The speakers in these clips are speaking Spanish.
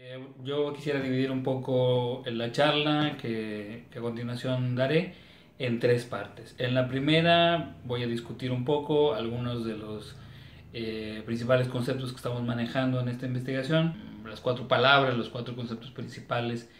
Eh, yo quisiera dividir un poco la charla que, a continuación daré en tres partes. En la primera voy a discutir un poco algunos de los eh, principales conceptos que estamos manejando en esta investigación, las cuatro palabras, los cuatro conceptos principales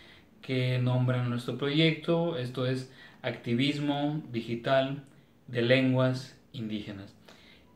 que nombran nuestro proyecto. Esto es activismo digital de lenguas indígenas.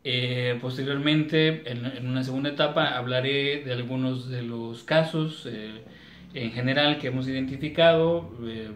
Eh, posteriormente, en, una segunda etapa, hablaré de algunos de los casos eh, en general que hemos identificado, eh,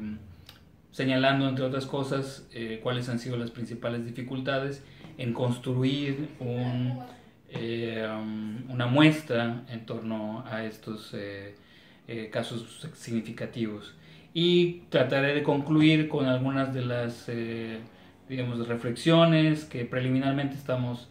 señalando, entre otras cosas, cuáles han sido las principales dificultades en construir un, una muestra en torno a estos casos significativos. Y trataré de concluir con algunas de las digamos, reflexiones que preliminarmente estamos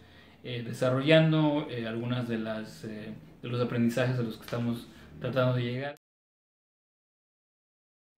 eh, desarrollando eh, algunas de, las, eh, de los aprendizajes a los que estamos tratando de llegar.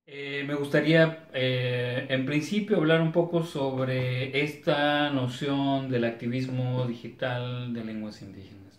me gustaría en principio hablar un poco sobre esta noción del activismo digital de lenguas indígenas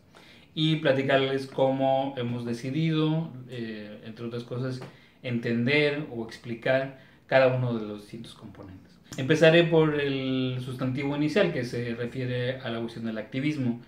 y platicarles cómo hemos decidido, entre otras cosas, entender o explicar cada uno de los distintos componentes. Empezaré por el sustantivo inicial que se refiere a la cuestión del activismo.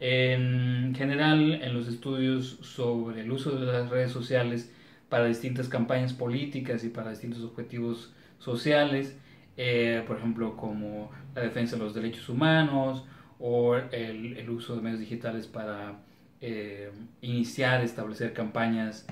En general, en los estudios sobre el uso de las redes sociales para distintas campañas políticas y para distintos objetivos sociales, eh, por ejemplo, como la defensa de los derechos humanos o el, uso de medios digitales para eh, iniciar, establecer campañas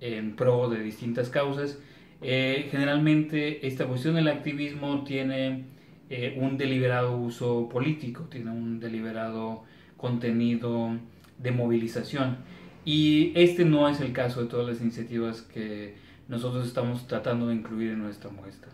en pro de distintas causas, eh, generalmente esta cuestión del activismo tiene eh, un deliberado uso político, tiene un deliberado contenido de movilización. Y este no es el caso de todas las iniciativas que nosotros estamos tratando de incluir en nuestra muestra.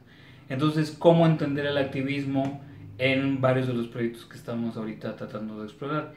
Entonces, ¿cómo entender el activismo en varios de los proyectos que estamos ahorita tratando de explorar?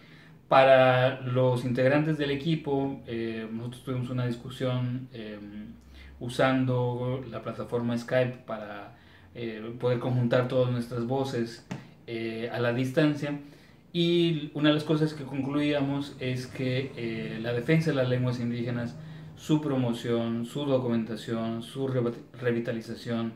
Para los integrantes del equipo, eh, nosotros tuvimos una discusión em, usando la plataforma Skype para eh, poder conjuntar todas nuestras voces eh, a la distancia. Y una de las cosas que concluíamos es que eh, la defensa de las lenguas indígenas, su promoción, su documentación, su revitalización,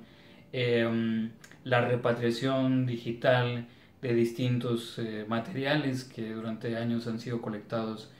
em, la repatriación digital de distintos materiales que durante años han sido colectados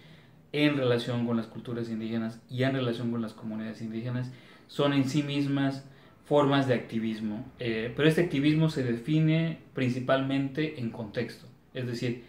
en relación con las culturas indígenas y en relación con las comunidades indígenas, son en sí mismas formas de activismo, eh, pero este activismo se define principalmente en contexto, es decir,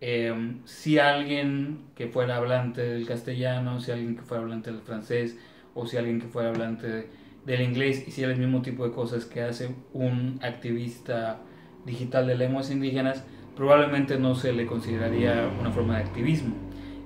em, si alguien que fuera hablante del castellano, si alguien que fuera hablante del francés, o si alguien que fuera hablante del inglés hiciera el mismo tipo de cosas que hace un activista digital de lenguas indígenas, probablemente no se le consideraría una forma de activismo.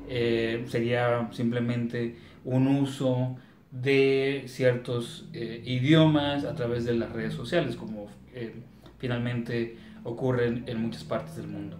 Eh, sería simplemente un uso de ciertos eh, idiomas a través de las redes sociales, como eh, finalmente ocurre en muchas partes del mundo.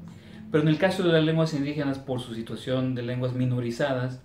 Pero en el caso de las lenguas indígenas, por su situación de lenguas minorizadas,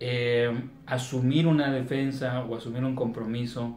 eh, asumir una defensa o asumir un compromiso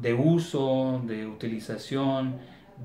de uso, de utilización,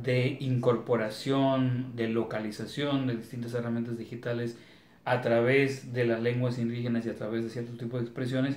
de incorporación, de localización de distintas herramientas digitales a través de las lenguas indígenas y a través de cierto tipo de expresiones,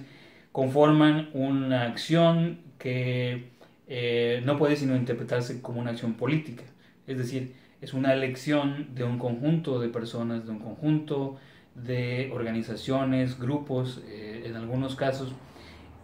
conforman una acción que eh, no puede sino interpretarse como una acción política. Es decir, es una elección de un conjunto de personas, de un conjunto de organizaciones, grupos, eh, en algunos casos,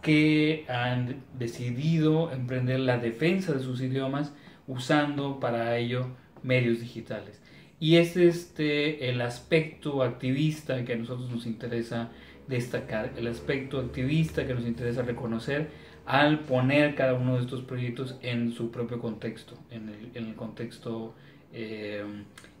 que han decidido emprender la defensa de sus idiomas usando para ello medios digitales. Y es este el aspecto activista que a nosotros nos interesa destacar el aspecto activista que nos interesa reconocer al poner cada uno de estos proyectos en su propio contexto, en el, contexto eh,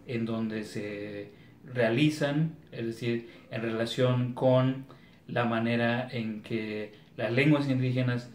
en donde se realizan, es decir, en relación con la manera en que las lenguas indígenas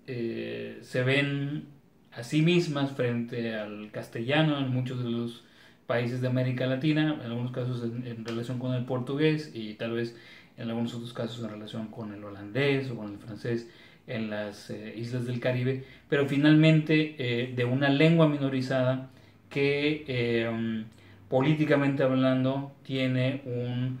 eh, se ven a sí mismas frente al castellano en muchos de los países de América Latina, en algunos casos en relación con el portugués y tal vez en algunos otros casos en relación con el holandés o con el francés en las eh, islas del Caribe, pero finalmente eh, de una lengua minorizada que eh, políticamente hablando tiene un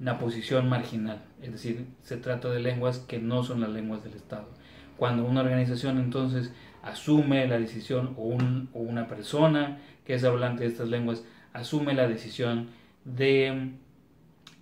una posición marginal, es decir, se trata de lenguas que no son las lenguas del Estado. Cuando una organización entonces asume la decisión o, una persona que es hablante de estas lenguas asume la decisión de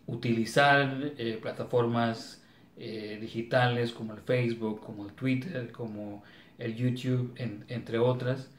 utilizar eh, plataformas eh, digitales como el Facebook, como el Twitter, como el YouTube, entre otras,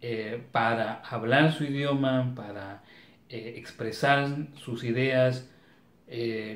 eh, para hablar su idioma, para expresar sus ideas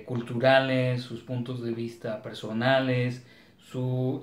culturales, sus puntos de vista personales, su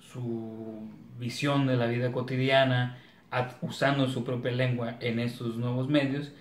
su visión de la vida cotidiana usando su propia lengua en estos nuevos medios,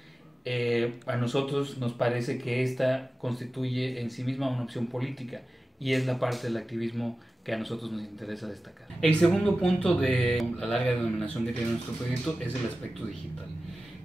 eh, a nosotros nos parece que esta constituye en sí misma una opción política y es la parte del activismo que a nosotros nos interesa destacar. El segundo punto de la larga denominación que tiene nuestro proyecto es el aspecto digital.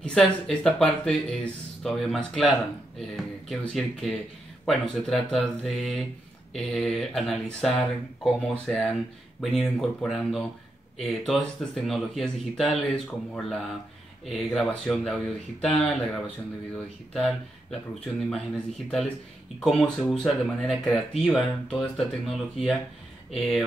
Quizás esta parte es todavía más clara. Eh, quiero decir que, bueno, se trata de eh, analizar cómo se han venido incorporando eh, todas estas tecnologías digitales como la eh, grabación de audio digital, la grabación de video digital, la producción de imágenes digitales y cómo se usa de manera creativa toda esta tecnología eh,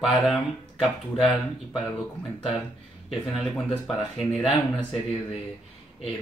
para capturar y para documentar y al final de cuentas para generar una serie de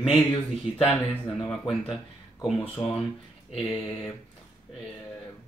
medios digitales de nueva cuenta como son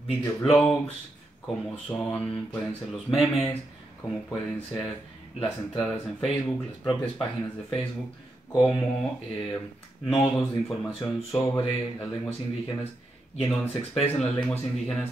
videoblogs, como son, pueden ser los memes, como pueden ser las entradas en Facebook, las propias páginas de Facebook, como eh, nodos de información sobre las lenguas indígenas y en donde se expresan las lenguas indígenas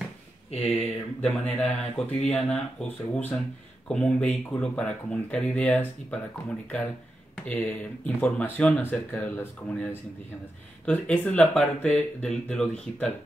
eh, de manera cotidiana o se usan como un vehículo para comunicar ideas y para comunicar eh, información acerca de las comunidades indígenas. Entonces, esa es la parte de, de lo digital.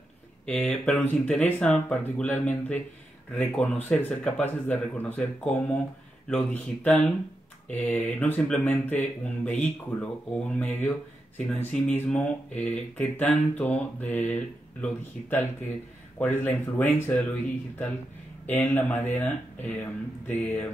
pero nos interesa particularmente reconocer, ser capaces de reconocer cómo lo digital eh, no es simplemente un vehículo o un medio, sino en sí mismo eh, qué tanto de lo digital, que, cuál es la influencia de lo digital en la manera em, de,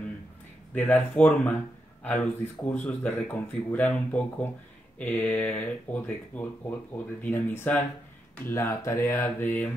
de, dar forma a los discursos, de reconfigurar un poco eh, o, de, o, de dinamizar la tarea de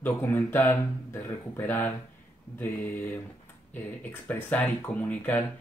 documentar, de recuperar, de eh, expresar y comunicar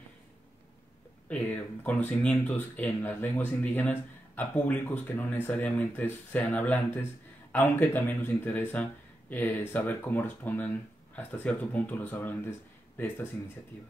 eh, conocimientos en las lenguas indígenas a públicos que no necesariamente sean hablantes, aunque también nos interesa eh, saber cómo responden hasta cierto punto los hablantes de estas iniciativas.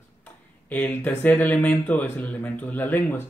El tercer elemento es el elemento de las lenguas.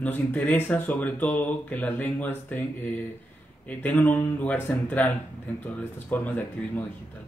nos interesa sobre todo que las lenguas te, tengan un lugar central dentro de estas formas de activismo digital.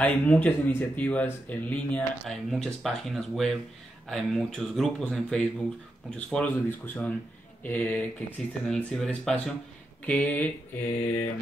Hay muchas iniciativas en línea, hay muchas páginas web, hay muchos grupos en Facebook, muchos foros de discusión eh, que existen en el ciberespacio que eh,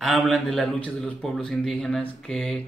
hablan de las luchas de los pueblos indígenas, que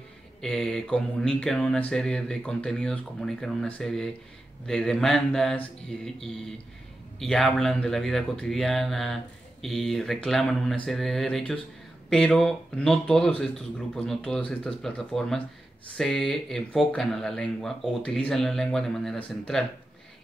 comunican una serie de contenidos, comunican una serie de demandas y hablan de la vida cotidiana, y reclaman una serie de derechos, pero no todos estos grupos, no todas estas plataformas se enfocan a la lengua o utilizan la lengua de manera central.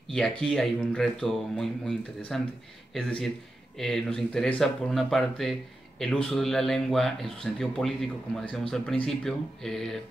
Y aquí hay un reto muy, muy interesante. Es decir, eh, nos interesa por una parte el uso de la lengua en su sentido político, como decíamos al principio, eh,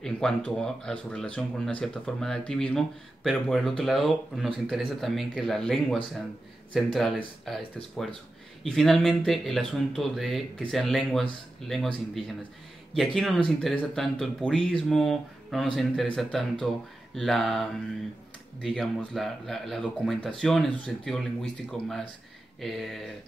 en cuanto a, su relación con una cierta forma de activismo, pero por el otro lado nos interesa también que las lenguas sean centrales a este esfuerzo. Y finalmente el asunto de que sean lenguas, lenguas indígenas. Y aquí no nos interesa tanto el purismo, no nos interesa tanto la, mm, digamos, la, documentación en su sentido lingüístico más eh,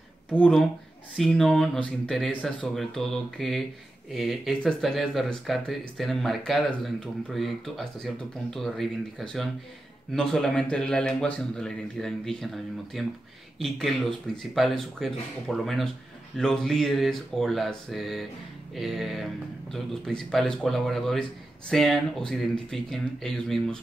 puro, sino nos interesa sobre todo que eh, estas tareas de rescate estén enmarcadas dentro de un proyecto hasta cierto punto de reivindicación, no solamente de la lengua, sino de la identidad indígena al mismo tiempo y que los principales sujetos, o por lo menos los líderes o las, eh, eh, los, principales colaboradores, sean o se identifiquen ellos mismos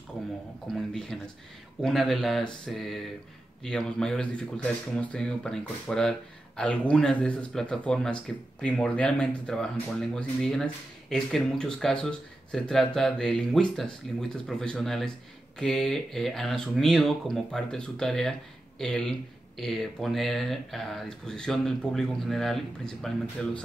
como, como indígenas. Una de las, eh, digamos, mayores dificultades que hemos tenido para incorporar algunas de esas plataformas que primordialmente trabajan con lenguas indígenas es que en muchos casos se trata de lingüistas, lingüistas profesionales que han asumido como parte de su tarea el eh, poner a disposición del público en general y principalmente de los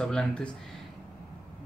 hablantes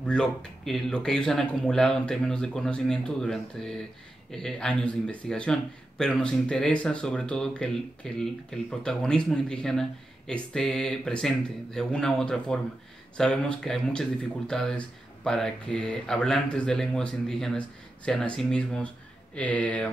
lo, lo que ellos han acumulado en términos de conocimiento durante eh, años de investigación. Pero nos interesa sobre todo que el, que el, que el protagonismo indígena esté presente de una u otra forma. Sabemos que hay muchas dificultades para que hablantes de lenguas indígenas sean a sí mismos eh,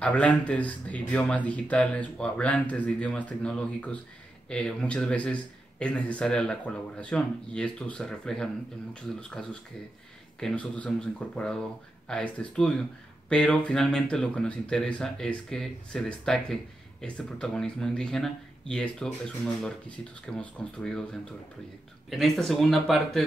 hablantes de idiomas digitales o hablantes de idiomas tecnológicos. Eh, muchas veces es necesaria la colaboración y esto se refleja en muchos de los casos que, que nosotros hemos incorporado a este estudio. Pero finalmente lo que nos interesa es que se destaque este protagonismo indígena y esto es uno de los requisitos que hemos construido dentro del proyecto. En esta segunda parte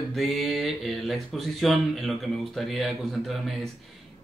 de eh, la exposición, en lo que me gustaría concentrarme es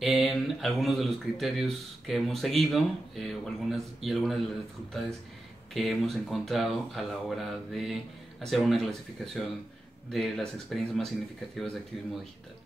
en algunos de los criterios que hemos seguido eh, o algunas, y algunas de las dificultades que hemos encontrado a la hora de hacer una clasificación de las experiencias más significativas de activismo digital.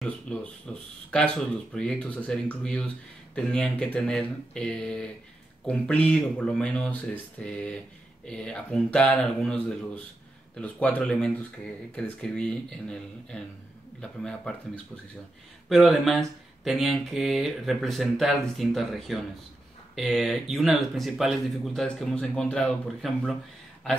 Los, los, casos, los proyectos a ser incluidos tendrían que tener eh, cumplir o por lo menos este, eh, apuntar algunos de los, de los cuatro elementos que, que describí en, el, en, la primera parte de mi exposición. Pero además tenían que representar distintas regiones. Eh, y una de las principales dificultades que hemos encontrado, por ejemplo, ha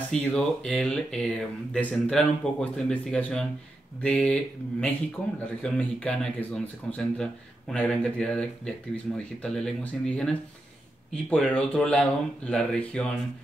sido el eh, descentrar un poco esta investigación de México, la región mexicana, que es donde se concentra una gran cantidad de, activismo digital de lenguas indígenas, y por el otro lado la región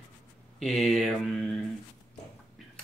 eh,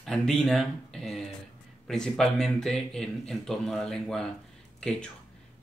andina, principalmente en, en, torno a la lengua quechua.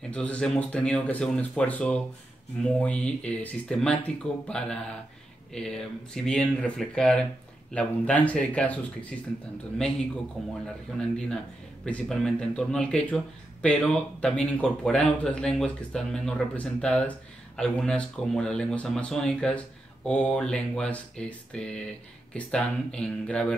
Entonces hemos tenido que hacer un esfuerzo muy eh, sistemático para, eh, si bien reflejar la abundancia de casos que existen tanto en México como en la región andina, principalmente en torno al quechua, pero también incorporar otras lenguas que están menos representadas algunas como las lenguas amazónicas o lenguas este, que están en grave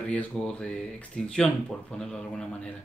riesgo de extinción, por ponerlo de alguna manera.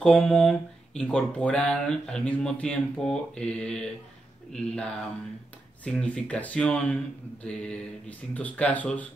Cómo incorporar al mismo tiempo eh, la mm, significación de distintos casos,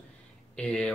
eh,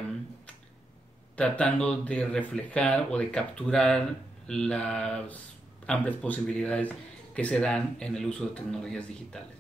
tratando de reflejar o de capturar las amplias posibilidades que se dan en el uso de tecnologías digitales.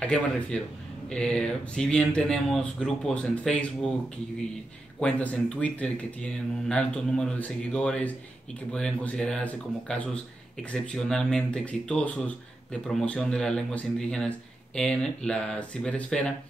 ¿A qué me refiero? Eh, si bien tenemos grupos en Facebook y, cuentas en Twitter que tienen un alto número de seguidores y que podrían considerarse como casos excepcionalmente exitosos de promoción de las lenguas indígenas en la ciberesfera,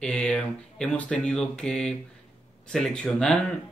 eh, hemos tenido que seleccionar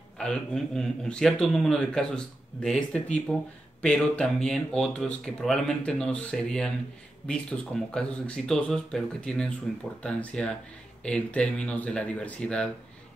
un, cierto número de casos de este tipo, pero también otros que probablemente no serían vistos como casos exitosos, pero que tienen su importancia en términos de la diversidad,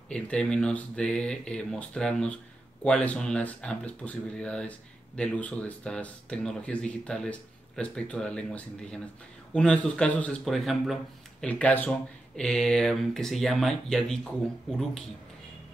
en términos de eh, mostrarnos cuáles son las amplias posibilidades del uso de estas tecnologías digitales respecto a las lenguas indígenas. Uno de estos casos es, por ejemplo, el caso eh, que se llama Yadiku Uruki,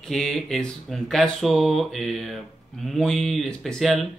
que es un caso eh, muy especial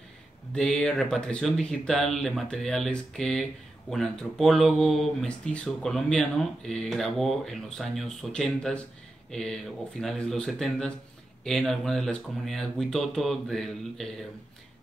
de repatriación digital de materiales que un antropólogo mestizo colombiano, eh, grabó en los años 80 eh, o finales de los 70 en algunas de las comunidades Huitoto eh,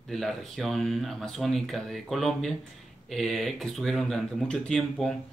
de la región amazónica de Colombia, que estuvieron durante mucho tiempo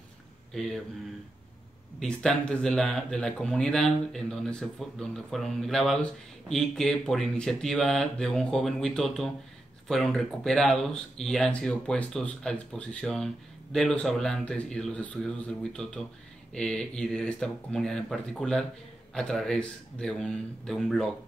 distantes de la, de la comunidad en donde, se donde fueron grabados y que por iniciativa de un joven Huitoto fueron recuperados y han sido puestos a disposición de los hablantes y de los estudiosos del Huitoto eh, y de esta comunidad en particular a través de un, de un blog.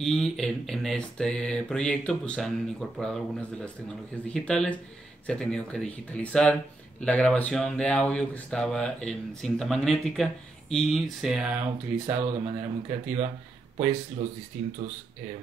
Y en, en, este proyecto pues han incorporado algunas de las tecnologías digitales, se ha tenido que digitalizar la grabación de audio que estaba en cinta magnética y se ha utilizado de manera muy creativa pues los distintos eh,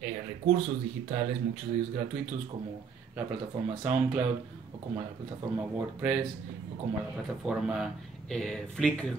eh, recursos digitales, muchos de ellos gratuitos como la plataforma SoundCloud o como la plataforma WordPress o como la plataforma eh, Flickr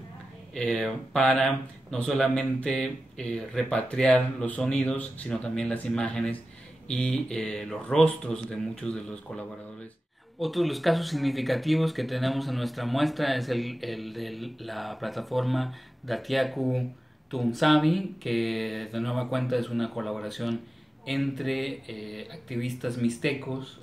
eh, para no solamente eh, repatriar los sonidos sino también las imágenes y eh, los rostros de muchos de los colaboradores. Otro de los casos significativos que tenemos en nuestra muestra es el, de la plataforma Datiaku Tunsabi, que de nueva cuenta es una colaboración entre activistas mixtecos,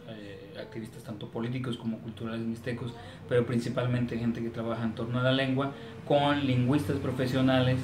activistas tanto políticos como culturales mixtecos, pero principalmente gente que trabaja en torno a la lengua, con lingüistas profesionales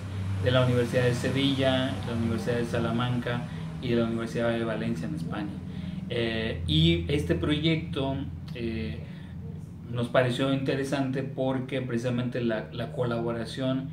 de la Universidad de Sevilla, la Universidad de Salamanca y de la Universidad de Valencia en España. Eh, y este proyecto nos pareció interesante porque precisamente la, la colaboración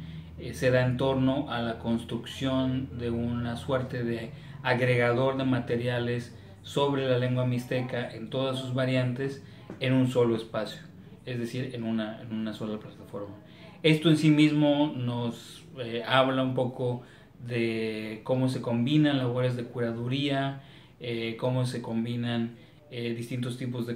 se da en torno a la construcción de una suerte de agregador de materiales sobre la lengua mixteca en todas sus variantes en un solo espacio, es decir, en una, en una sola plataforma. Esto en sí mismo nos eh, habla un poco de cómo se combinan labores de curaduría, eh, cómo se combinan eh, distintos tipos de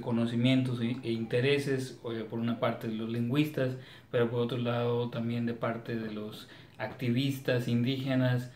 conocimientos e, e intereses, por una parte de los lingüistas, pero por otro lado también de parte de los activistas indígenas,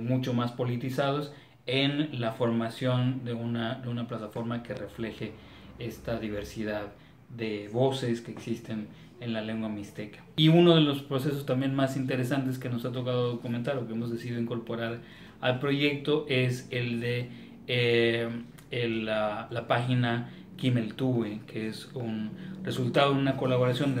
mucho más politizados en la formación de una, de una plataforma que refleje esta diversidad de voces que existen en la lengua mixteca. Y uno de los procesos también más interesantes que nos ha tocado documentar o que hemos decidido incorporar al proyecto es el de eh, la, la, página Kimeltube, que es un resultado de una colaboración de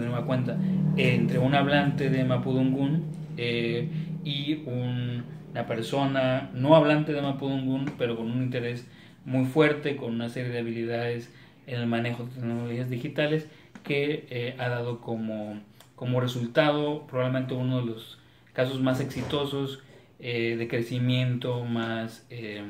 nueva cuenta entre un hablante de Mapudungun eh, y un una persona no hablante de Mapudungun, pero con un interés muy fuerte, con una serie de habilidades en el manejo de tecnologías digitales, que eh, ha dado como, como resultado probablemente uno de los casos más exitosos eh, de crecimiento más eh,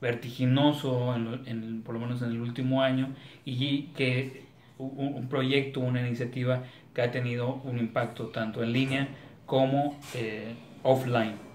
vertiginoso, en, por lo menos en el último año, y que un, un, proyecto, una iniciativa que ha tenido un impacto tanto en línea como offline.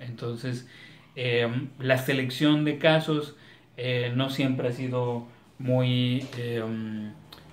Entonces, eh, la selección de casos eh, no siempre ha sido muy, eh,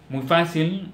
muy fácil,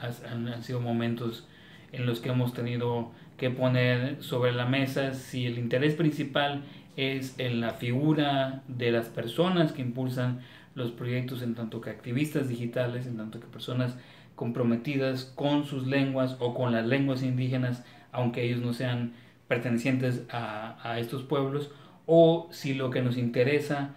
han, sido momentos en los que hemos tenido que poner sobre la mesa si el interés principal es en la figura de las personas que impulsan los proyectos en tanto que activistas digitales, en tanto que personas comprometidas con sus lenguas o con las lenguas indígenas, aunque ellos no sean pertenecientes a, estos pueblos o si lo que nos interesa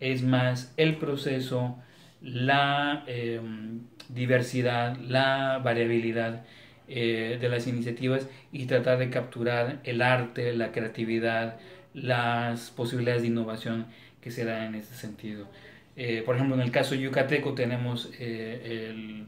es más el proceso, la em, diversidad, la variabilidad eh, de las iniciativas y tratar de capturar el arte, la creatividad, las posibilidades de innovación que se dan en este sentido. Eh, por ejemplo, en el caso yucateco tenemos eh,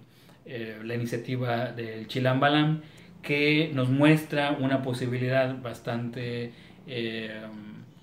la iniciativa del Chilambalam, que nos muestra una posibilidad bastante eh,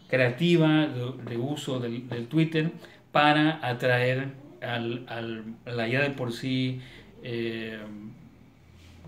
creativa de, uso del, Twitter para atraer al, a la ya de por sí eh,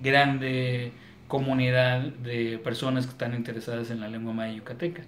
grande comunidad de personas que están interesadas en la lengua maya yucateca.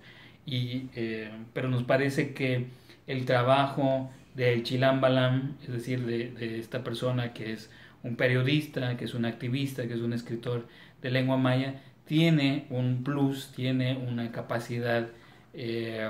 Y, eh, pero nos parece que el trabajo del Chilambalam, es decir, de, de esta persona que es un periodista, que es un activista, que es un escritor de lengua maya tiene un plus, tiene una capacidad eh,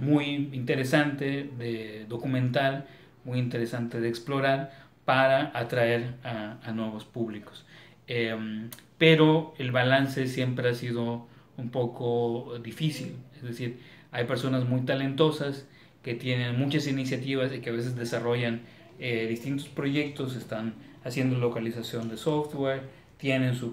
muy interesante de documentar, muy interesante de explorar para atraer a, nuevos públicos. Em, pero el balance siempre ha sido un poco difícil, es decir, hay personas muy talentosas que tienen muchas iniciativas y que a veces desarrollan eh, distintos proyectos, están haciendo localización de software, tienen su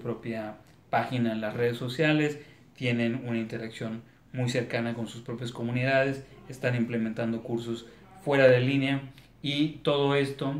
propia página en las redes sociales, tienen una interacción muy cercana con sus propias comunidades, están implementando cursos fuera de línea y todo esto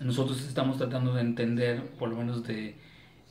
nosotros estamos tratando de entender, por lo menos de,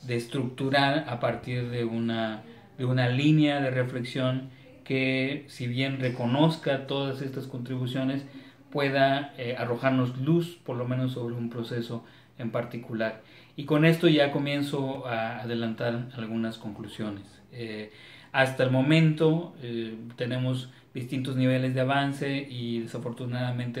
estructurar a partir de una, de una línea de reflexión que si bien reconozca todas estas contribuciones, pueda eh, arrojarnos luz por lo menos sobre un proceso en particular. Y con esto ya comienzo a adelantar algunas conclusiones. Eh, hasta el momento eh, tenemos distintos niveles de avance y desafortunadamente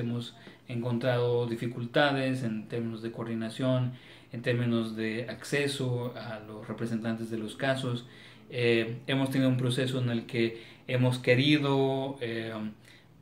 hemos encontrado dificultades en términos de coordinación, en términos de acceso a los representantes de los casos. Eh, hemos tenido un proceso en el que hemos querido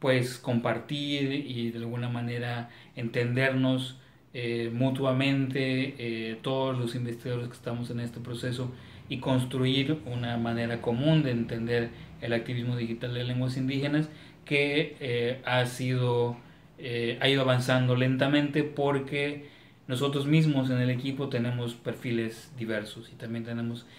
pues compartir y de alguna manera entendernos eh, mutuamente eh, todos los investigadores que estamos en este proceso y construir una manera común de entender el activismo digital de lenguas indígenas que eh, ha sido eh, ha ido avanzando lentamente porque nosotros mismos en el equipo tenemos perfiles diversos y también tenemos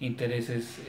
intereses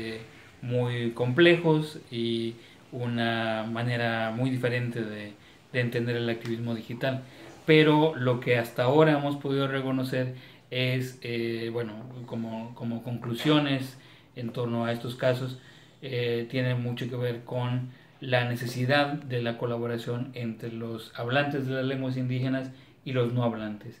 muy complejos y una manera muy diferente de entender el activismo digital. Pero lo que hasta ahora hemos podido reconocer es, eh, bueno, como, como, conclusiones en torno a estos casos, eh, tiene mucho que ver con la necesidad de la colaboración entre los hablantes de las lenguas indígenas y los no hablantes.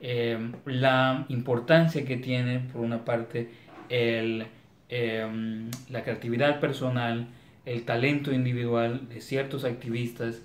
Eh, la importancia que tiene, por una parte, el, la creatividad personal, el talento individual de ciertos activistas,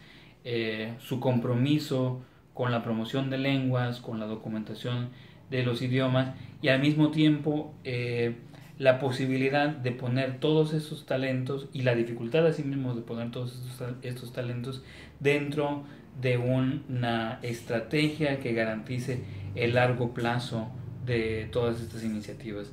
su compromiso con la promoción de lenguas, con la documentación de los idiomas y al mismo tiempo eh, la posibilidad de poner todos esos talentos y la dificultad asimismo de poner todos estos, talentos dentro de una estrategia que garantice el largo plazo de todas estas iniciativas.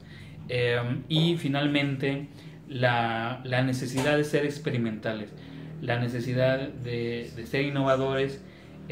Em, y finalmente la, la, necesidad de ser experimentales, la necesidad de ser innovadores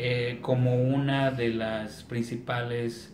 eh, como una de las principales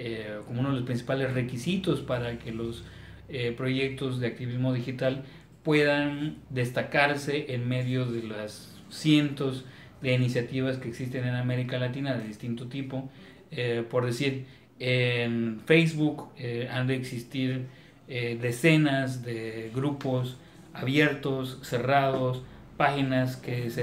eh, como uno de los principales requisitos para que los eh, proyectos de activismo digital puedan destacarse en medio de las cientos de iniciativas que existen en América Latina de distinto tipo. Eh, por decir, en Facebook han de existir decenas de grupos abiertos, cerrados, páginas que se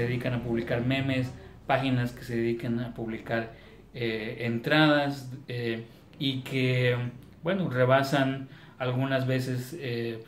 dedican a publicar memes, páginas que se dedican a publicar entradas y que, bueno, rebasan algunas veces eh,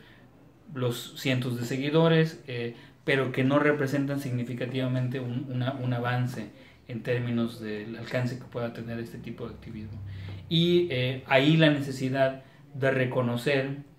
los cientos de seguidores, eh, pero que no representan significativamente un, un, avance en términos del alcance que pueda tener este tipo de activismo. Y eh, ahí la necesidad de reconocer,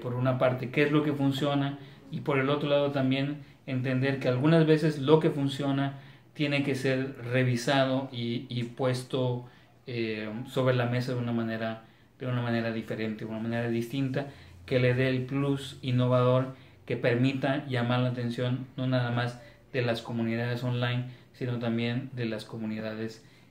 por una parte, qué es lo que funciona y por el otro lado también entender que algunas veces lo que funciona tiene que ser revisado y, y puesto eh, sobre la mesa de una manera de una manera diferente, de una manera distinta, que le dé el plus innovador que permita llamar la atención no nada más de las comunidades online, sino también de las comunidades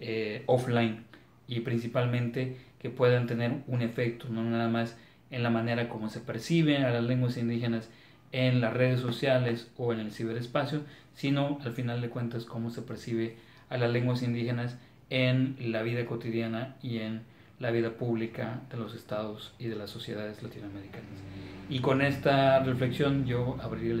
eh, offline. Y principalmente que puedan tener un efecto, no nada más en la manera como se perciben a las lenguas indígenas en las redes sociales o en el ciberespacio, sino al final de cuentas cómo se percibe a las lenguas indígenas en la vida cotidiana y en la vida pública de los estados y de las sociedades latinoamericanas. Y con esta reflexión yo abriría el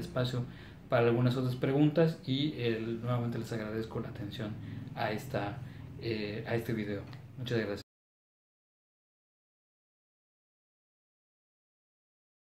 espacio para algunas otras preguntas y nuevamente les agradezco la atención a, esta, eh, a este video. Muchas gracias.